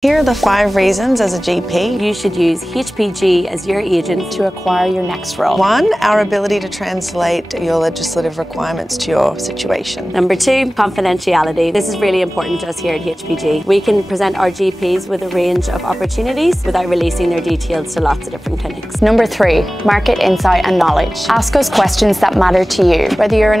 Here are the five reasons as a GP. You should use HPG as your agent to acquire your next role. One, our ability to translate your legislative requirements to your situation. Number two, confidentiality. This is really important to us here at HPG. We can present our GPs with a range of opportunities without releasing their details to lots of different clinics. Number three, market insight and knowledge. Ask us questions that matter to you. Whether you're an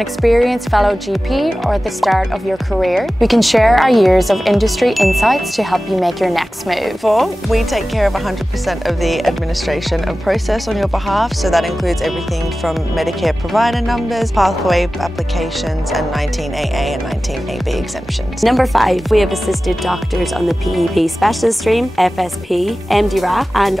experienced fellow GP or at the start of your career, we can share our years of industry insights to help you make your your next move? Four, we take care of 100% of the administration and process on your behalf. So that includes everything from Medicare provider numbers, pathway applications, and 19AA and 19AB exemptions. Number five, we have assisted doctors on the PEP specialist stream, FSP, MDRAP, and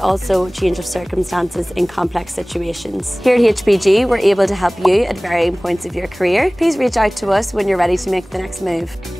also change of circumstances in complex situations. Here at HPG, we're able to help you at varying points of your career. Please reach out to us when you're ready to make the next move.